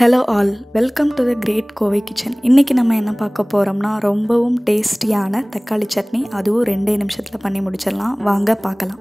Hello all welcome to the great Kovai kitchen இன்றைக்கி நம்ம என்ன பார்க்க போகிறோம்னா ரொம்பவும் டேஸ்டியான தக்காளி சட்னி. அதுவும் ரெண்டே நிமிஷத்தில் பண்ணி முடிச்சிடலாம். வாங்க பார்க்கலாம்.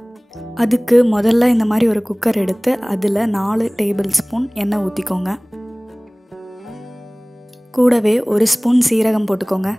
அதுக்கு முதல்ல இந்த மாதிரி ஒரு குக்கர் எடுத்து அதில் நாலு டேபிள் ஸ்பூன் எண்ணெய் ஊற்றிக்கோங்க கூடவே ஒரு ஸ்பூன் சீரகம் போட்டுக்கோங்க.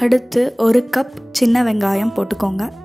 அடுத்து ஒரு கப் சின்ன வெங்காயம் போட்டுக்கோங்க.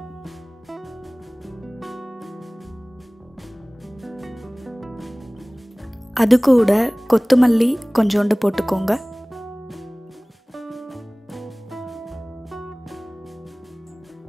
அது கூட கொத்தமல்லி கொஞ்சோண்டு போட்டுக்கோங்க.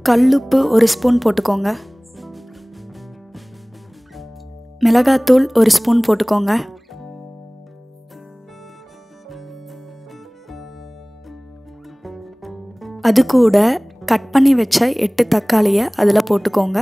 கல்லுப்பு ஒரு ஸ்பூன் போட்டுக்கோங்க. மிளகாத்தூள் ஒரு ஸ்பூன் போட்டுக்கோங்க. அது கூட கட் பண்ணி வச்ச எட்டு தக்காளியை அதில் போட்டுக்கோங்க.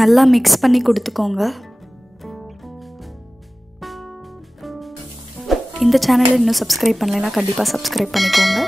நல்லா மிக்ஸ் பண்ணி கொடுத்துக்கோங்க. இந்த சேனலை இன்னும் சப்ஸ்கிரைப் பண்ணலைன்னா கண்டிப்பாக சப்ஸ்கிரைப் பண்ணிக்கோங்க.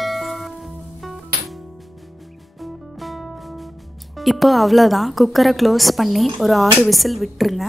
இப்போ அவ்வளோதான். குக்கரை க்ளோஸ் பண்ணி ஒரு ஆறு விசில் விட்டுருங்க.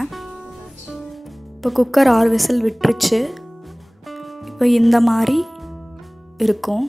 இப்போ குக்கர் ஆறு விசில் விட்டுருச்சு. இப்போ இந்த மாதிரி இருக்கும்.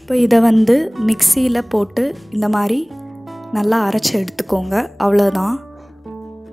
இப்போ இதை வந்து மிக்சியில் போட்டு இந்த மாதிரி நல்லா அரைச்சி எடுத்துக்கோங்க. அவ்வளோதான்.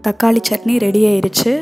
தக்காளி சட்னி ரெடி ஆயிடுச்சு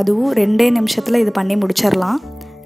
அதுவும் ரெண்டே நிமிஷத்தில் இது பண்ணி முடிச்சிடலாம்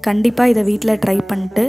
கண்டிப்பாக இதை வீட்டில் ட்ரை பண்ணிட்டு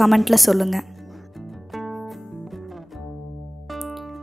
கமெண்ட்டில் சொல்லுங்கள்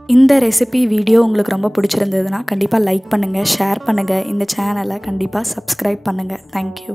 இந்த ரெசிபி வீடியோ உங்களுக்கு ரொம்ப பிடிச்சிருந்ததுன்னா கண்டிப்பாக லைக் பண்ணுங்கள் ஷேர் பண்ணுங்கள் இந்த சேனலை கண்டிப்பாக சப்ஸ்கிரைப் பண்ணுங்கள் தேங்க்யூ